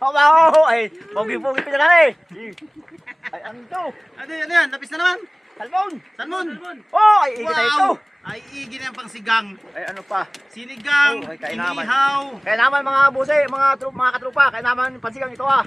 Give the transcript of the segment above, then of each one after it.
Wow! Ay, pogi-pogi pinaka eh. Ay, ano to? Ano yan, ano yan? Lapis na naman. Salmon! Salmon. Oh, ay, ikita ito. Ay, igi na yung pang sigang. Ay, ano pa? Sinigang, Oh, ay, inihaw. Kaya naman mga buse, mga trup, mga katrupa, kaya naman pansigang ito ah.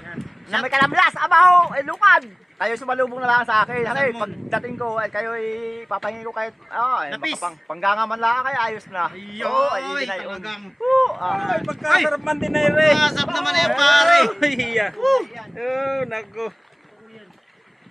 Na may kalamlas, abaho, ay lukad. Kayo sumalubong na lang sa akin. Salmon. pagdating ko, ay kayo ay papahingi ko kahit, ah, ay, Lapis. makapang, panggangaman man lang kaya ayos na. Ayoy, Oo, ay, yun na yun. talagang. Oo, ah. Ay, pagkasarap man din ay re. Masap naman na yung pare. Iya. Oh, nako.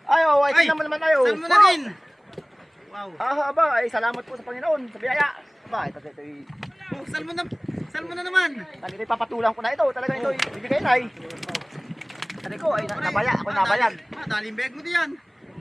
Ay, oh, ay, Ay, tingnan mo naman tayo. Saan mo na rin? Wow. Ah, aba, ay, salamat po sa Panginoon, sa biyaya. Ba, ito, ito, ito, Oh, salmon na, salmon na naman. Talaga ito, papatulang ko na ito. Talaga ito, ibigay na ay. Sabi ko, ay, na- nabaya, ako Ah, nabayan. dali- Ah, daling bag mo diyan.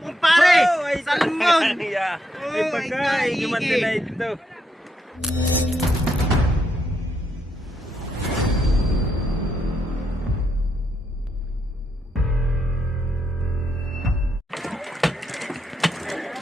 Kung pare, Oh, ay, salmon. Iya. Oh, Ay, pagkain din ay ito.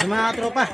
Yung mga tropa,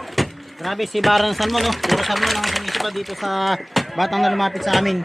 grabe si Baran Salmon, no? Puro salmon ang sumisipa dito sa batang na lumapit sa amin.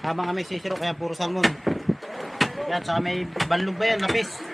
Habang kami sisiro, kaya puro salmon. Yan, saka may banlog ba yan, lapis.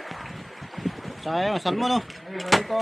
Saka yun, salmon, no? Ito, ito.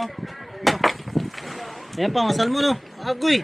Ayan pa, mga salmon, no? Agoy!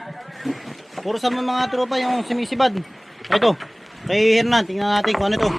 Puro salmon mga tropa yung sumisibad. Ito, kay Hernan, tingnan natin kung ano ito.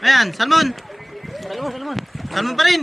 Ayan, salmon! Salmon, salmon. Salmon pa rin!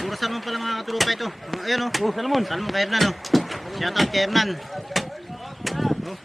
Puro salmon pala mga tropa ito. Ayan, oh. Oh, salmon. Salmon kay Hernan, oh. Shout out kay Hernan. Oh.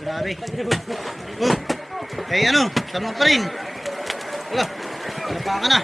Grabe. Oh. Kay ano, salmon pa rin. Wala. Wala pa ka na.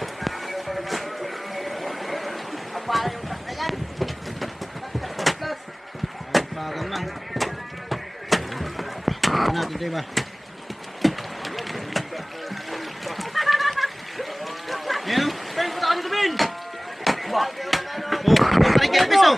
Ay, bagan lang. Ano natin ito iba? Ayan, oh. Oh, ito pa rin kaya piso.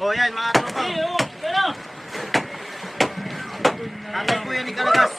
Oh, yan mga tropa. Tatay ko yan ni Kalagas.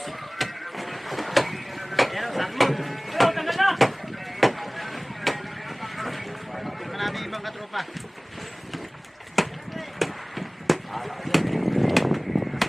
Yan ang salmon. Tingnan katropa.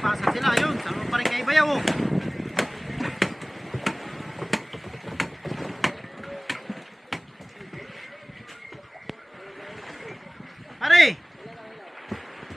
Pasok sila, ayun. Salmon pa rin kay Bayaw. Oh. Pare!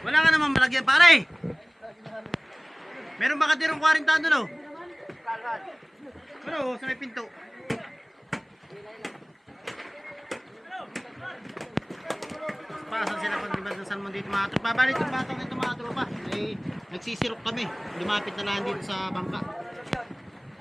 Wala ka naman malagyan, pare! Meron ba ka tirong 40 doon, oh? Ano, oh, sa may pinto? Sila pag libad ng salmon dito mga tropa. Balik yung batang ito mga tropa. Ay, nagsisirok kami. Lumapit na lang dito sa bangka.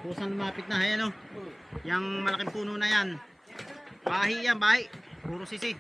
Kusang lumapit na. Ayan, oh. Yang malaking puno na yan. Bahi yan, bahi. Puro sisi.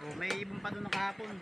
Oh, may ibon pa doon nakahapon.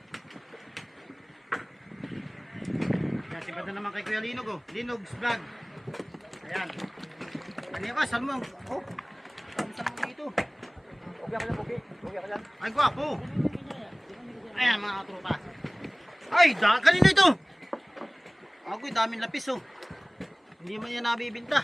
Yan, si Bada naman kay Kuya Linog oh. Linog's vlog. Ayan. Ano ba? Salmon. Oh. Ang salmon dito. Pogi ako lang, pogi. Pogi ako lang. Ay, gwapo. Ayan mga katropa. Ay, da, kanino ito? Agoy, daming lapis oh. Hindi man yan nabibinta.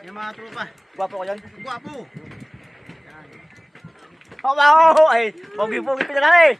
Yan mga tropa. Gwapo ko yan. Gwapo. Oh, wow! Ay, pogi-pogi pinaka eh.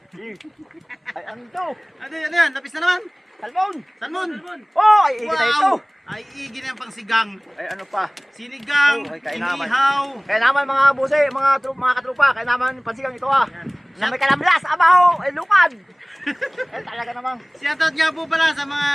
Ay, ano to? Ano yan, ano yan? Lapis na naman. Salmon! Salmon. Oh, ay, ikita ito. Ay, igi na pang sigang. Ay, ano pa? Sinigang, Oh, ay, kainaman. inihaw. Kaya naman mga buse, mga trup, mga katrupa, kaya naman pansigang ito ah. Yan. Na may kalamlas, abaho, ay lukad. eh, talaga namang Shoutout nga po pala sa mga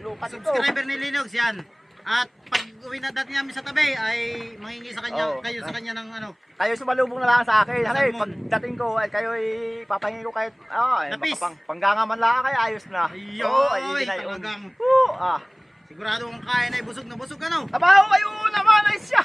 lukad ito. subscriber ni Linux yan. At pag uwi na dati namin sa tabi ay mangingi sa kanya, Oo. kayo sa kanya ng ano. Kayo sumalubong na lang sa akin. Salmon. pagdating ko, ay kayo ay papahingi ko kahit, ah, ay, Lapis. makapang, panggangaman lang kaya ayos na. Ayoy, Oo, ay, talagang. Oo, ah. Sigurado kung kain ay busog na busog ano. Abaho kayo naman, ay siya.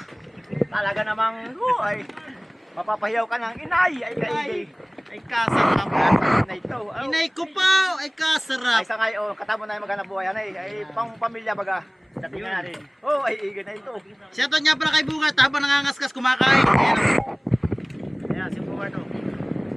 Talaga namang, oo, ay, mapapahiyaw ka ng inay, ay kaigay. Ay kasarap. Na ito, oh. Inay ko pa, ay Ay kasarap. sa ngayon, katamo na yung maghanap buhay, eh, ay pang pamilya baga. Dating na natin. Oo, ay igay na ito. Shoutout nga pala kay Bugat habang nangangaskas kumakain. Ayan. oh. Ayan si Bugat oh.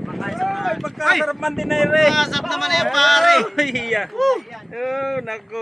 Kumakain sa mga. Ay, pagkasarap man din ay re. Masap naman na yung pare. Oh, iya. Oh, nako.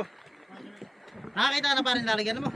Nakakita ka na pare lalagyan mo.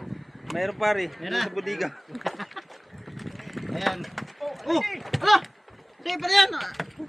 Mayroon pare. Yan Yan na. sa budiga. Ayan. Oh, ala! Hindi pa.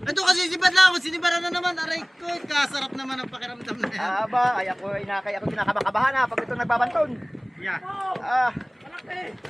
Ito kasi sibad lang ako. Sinibaran na naman. Aray ko. Kasarap naman ang pakiramdam na yan. Aba, ay ako ay nakay ako kinakabakabahan na pag ito nagbabanton. Yeah. Ah,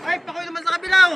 Ay, pakoy naman sa kabilaw.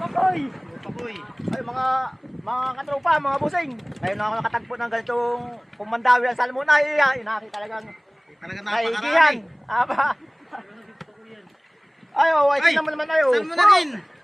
Makoy! Pakoy. Ay mga mga katropa, mga busing. Ngayon na ako nakatagpo ng ganitong kumandawi ang salmon na iya. Inaki talagang Talaga naigihan. napakarami. Aba. Ay, oh, ay, Ay, mo naman tayo. Saan mo na Wow.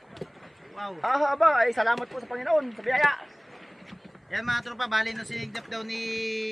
Wow. Ah, aba, ay salamat po sa Panginoon, sa biyaya. Yan mga tropa, bali nung sinigdap daw ni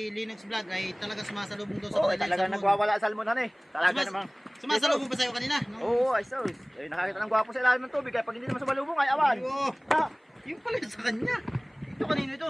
Linux Vlog ay talaga sumasalubong daw sa Oo, kanila ay talagang salmon. nagwawala salmon han eh. Talaga Sumas- namang. Sumasalubong ba sa'yo kanina? No? Oo, ay sus. Ay nakakita ng gwapo sa ilalim ng tubig, kaya pag hindi naman sumalubong ay awan. Oo. Ah, Yung pala sa kanya. Ito kanino ito?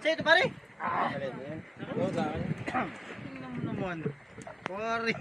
Sa'yo ito pare? Tingnan mo naman. Pare.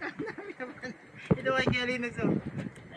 ito kay kay Linux oh.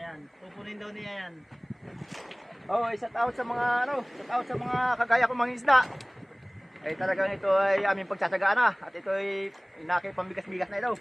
Ayan, pupunin daw niya yan. oh, ay shout out sa mga ano, shout out sa mga kagaya kong mga isda. Ay talagang ito ay aming pagsasagaan na at ito ay inaki pambigas-bigas na ito.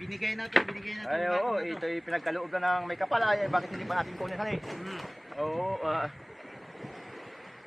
Binigay natin, binigay natin. Ay yung oo, batang na to. ito ay pinagkaloob na ng may kapal ay bakit hindi pa natin kunin han eh. Hmm. Oo, ah.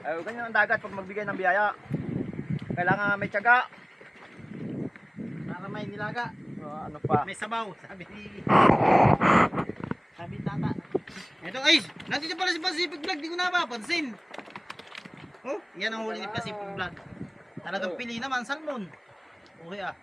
ay ganyan ang dagat pag magbigay ng biyaya. Kailangan may tiyaga. Para may nilaga. Ah, ano pa? May sabaw, sabi ni... Sabi tata. Ito, ay! Nandito pala si Pacific Vlog, di ko napapansin. Oh, yan ang huli ni Pacific Vlog. Talagang Oh. pili naman, salmon. Okay ah.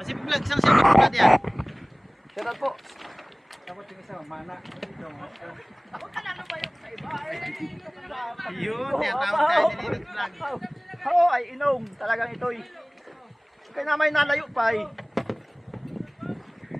Pacific Vlog, isang siya mag yan. Shout out po. Takot yung isa, mana. Ako kanalo ba yung sa iba? Yun, yan, tawag tayo ni Linux Vlog. Oo, ay inong. Talagang ito'y. Kaya na may nalayo pa eh.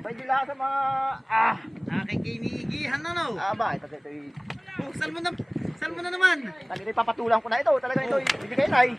Pwede lahat sa mga... Ah! Aking kinigihan na no. Aba, ito ito'y... Oh, salmon na, salmon na naman. Talagang papatulang ko na ito. Talagang ito'y bibigay na eh.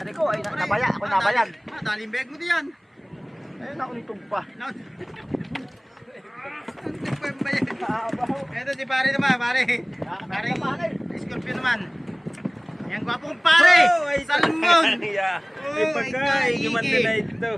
Sabi ko, ay na- nabaya. Ako Ah, dali- Ah, daling bag mo diyan. Eh, nauntog pa. Ito si pare naman, pare. Pare, Nakakatamaan eh. Scorpio naman. Yan gwapong pare! Oh, ay Salmon! Oh, Ay pagkain, Iki. tonight ito.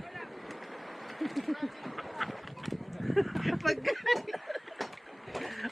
Pagkain.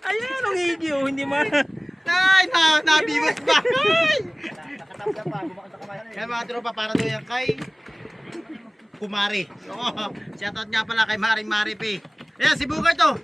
Ayan, ang higi oh, hindi man. Ay, na, nabiwas ba? Ay! Nakatapos pa. Bumakon sa kamay. Yan mga tropa, para doon yan kay Kumari. Oo, shoutout nga pala kay Maring Maripi. Ayan, si Bugay to.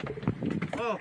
Oh.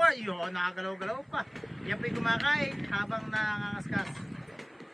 Oh, yun, nakagalaw-galaw pa. Yan po'y kumakain habang nangangaskas.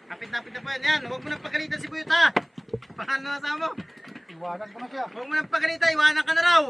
Kapit-napit na po yan. Yan, huwag mo nang pagalitan si Buyot ha. Paano na mo? Iwanan ko na siya. Huwag mo nang pagalitan, iwanan ka na raw.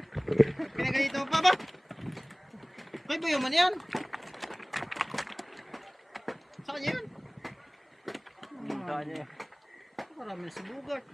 Pinagalito mo pa ba? Kay Buyo man yan. Sa kanya yun. Danya. Marami na subugat.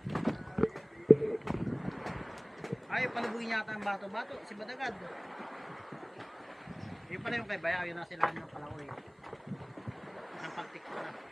Ayaw palubugin yata ang bato-bato. Si Badagad. Yun pala yung kay Bayaw. Yun na sila ng palakoy. Ang pagtik pala.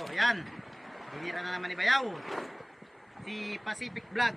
Oh, yan. Hinira na naman ni Bayaw. Si Pacific Vlog.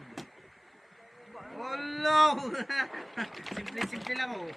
Hello! Simple-simple lang oh.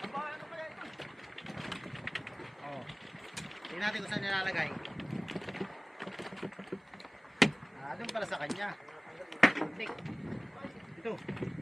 Oh. Tingnan natin kung saan nilalagay. Ah, doon pala sa kanya. Tik. Ito.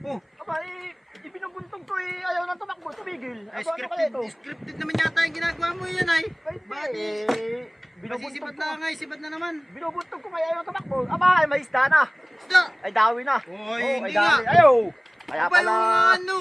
Oh, Aba, eh, ibinubuntog ko eh. Ayaw nang tumakbo. Tumigil. ay, ano kaya ito? scripted, scripted naman yata yung ginagawa mo yan ay. Ay, Bakit? Ko. na nga, sibad na naman. Binubuntog ko kaya nang tumakbo. Aba, ay may isda na. Isda! Ay, dawi na. Oy, Oh, hindi ay, dawi. nga. Ayaw. Kaya Aba, pala, yung ano?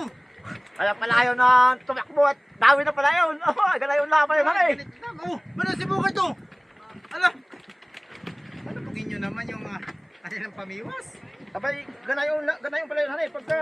kaya pala ayaw na tumakbo at dawi na pala yun. Oh, ay, ganayon lang pa yun. Ay, Galit lang. Oh, ano si Bukay to? Ala. Ano pugin nyo naman yung uh, kanilang pamiwas? Abay, ganayon, la- ganayon pala yun. Hanay, pagka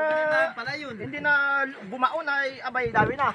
pala yun. hindi na bumaon ay abay, dawi na.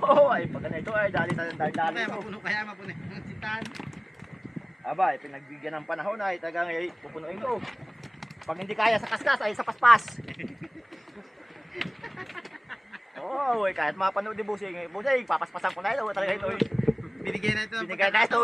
Oo, ay, pag ganito ay dali na dali dali. Kaya mapuno, kaya mapuno. Sitan. Aba, ay, pinagbigyan ng panahon ay tagang ay pupunuin ko. Pag hindi kaya sa kaskas ay sa paspas. Oo, oh, kahit mapanood ni Busing, Busing, papaspasan ko na ito. Talaga ito. Binigay na ito. Binigay na ito.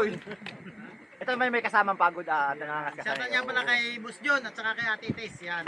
Ito may may kasamang pagod ah, nangangaskas. Shoutout nga pala kay Boss John at saka kay Ate Tess. Yan.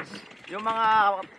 Yung mga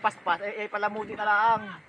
paspas, eh, eh palamuti na lang.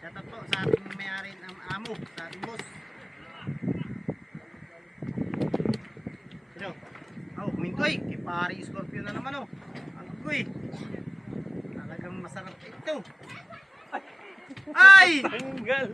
Shoutout po sa ating may-ari ng amo, sa ating boss. Sino? Oh, mintoy. Kay pari Scorpio na naman oh. Ang kuy. masarap ito. Ay! Tanggal.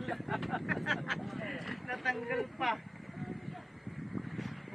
Natanggal pa.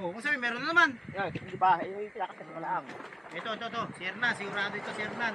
Oh, sabi, meron na naman. Yan, di ba? Yung pinakas sa malaang. Ito, ito, ito. Si Hernan, sigurado ito si Hernan.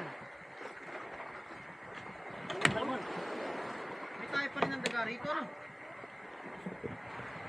May tayo pa rin ng daga rito, ano?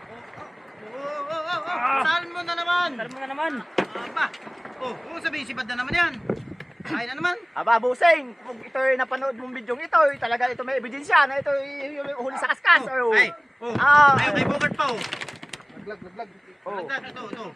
Oh, oh, oh, oh, oh, oh. Salmo na naman! Mo na naman. Aba! Oh, kung sabihin, sibad na naman yan. Ay na naman. Aba, busing! Kung ito ay napanood mong video ito, talaga ito may ebidensya na ito ay yung huli sa kaskas. Oh, ay, oh. Ah, Ayaw kay Bogart pa, oh. Oh. Ito, ito, ito.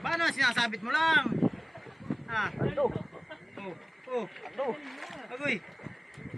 Ba naman sinasabit mo lang? Ah, Ano? oh, oh. Ano? Agoy.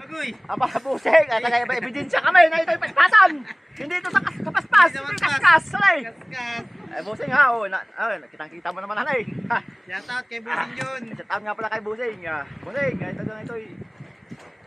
Agoy. Aba, busing! Ay, talaga may ebidensya kami na ito ay paspasan! Hindi ito sa kas kapaspas! Hindi sa Ito ay paspas. kaskas! Salay! Kaskas. Ay, busing ha, oh. Na, ah, kitang-kita mo naman hanay. Ha, Shout out kay Bosin Jun. Shout out nga pala kay busing. Ah, busing, ito ito, ito ay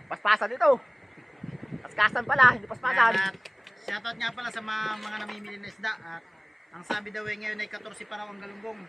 paspasan ito. Kaskasan pala, hindi paspasan. At shoutout nga pala sa mga, mga namimili ng isda at ang sabi daw eh, ngayon ay 14 pa raw ang galunggong.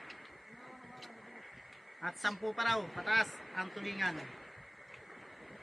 At 10 pa raw, pataas ang tulingan.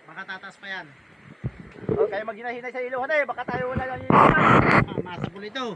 Baka tataas pa yan. Oh, kaya maghinahinay sa ilo hanay, baka tayo wala lang yung Ah, masabol ito.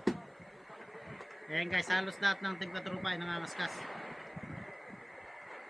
Ayan guys, halos lahat ng tigpatrupa ay nangangaskas.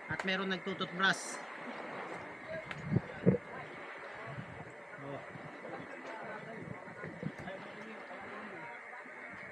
At meron nagtutut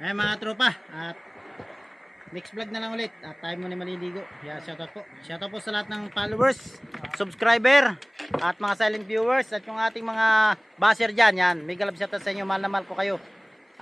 Eh mga tropa, at next vlog na lang ulit at tayo muna maliligo. Yeah, shoutout po. Shoutout po sa lahat ng followers, subscriber, at mga silent viewers at yung ating mga basher dyan. Yan, may galab shoutout sa inyo. Mahal na mahal ko kayo.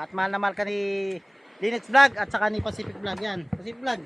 At mahal na mahal ka ni Linux Vlog at saka ni Pacific Vlog yan. Pacific Vlog.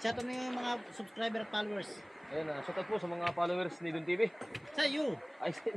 Shoutout mo yung mga subscriber at followers. Ayan na, shoutout po sa mga followers ni Dun TV. Sa iyo. Ay, sa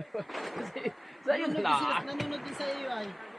sa iyo Nanonood din lang. Nanonood din sa iyo ay.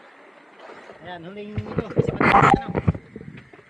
Ayan, huling ito. Ba naman ano?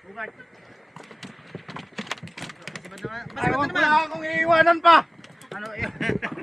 Bugart. Naman? Kasi ba naman? akong iiwanan pa. Ano yun?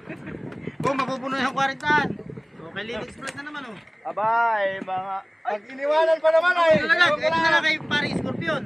oh, mapupuno yung 40 Okay, Linux Vlog na naman oh. Abay, mga... Pag iniwanan pa naman Ay, ito na lang, ito na lang kay Pari Scorpion.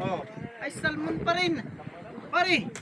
Oh, ay salmon pa rin. Pari.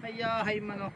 Ay, ah, hay man oh.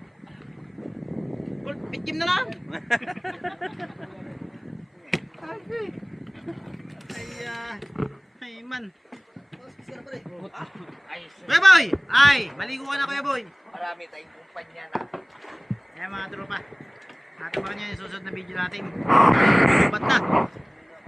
Cool, Bitkim na lang. Ay, ay, ah, ay man. Kuya boy! Ay, maligo ka na kuya boy. Marami tayong kumpanya na. Ayan mga tropa. Natabakan nyo yung susunod na video natin. Palubat na.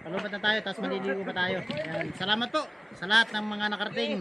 Palubat na tayo, tapos maliligo pa tayo. Ayan. Salamat po sa lahat ng mga nakarating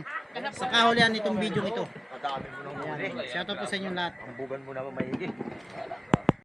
sa kahulian nitong video ito. Ayan. Shoutout po sa inyong lahat. Ang bugan mo naman maigi.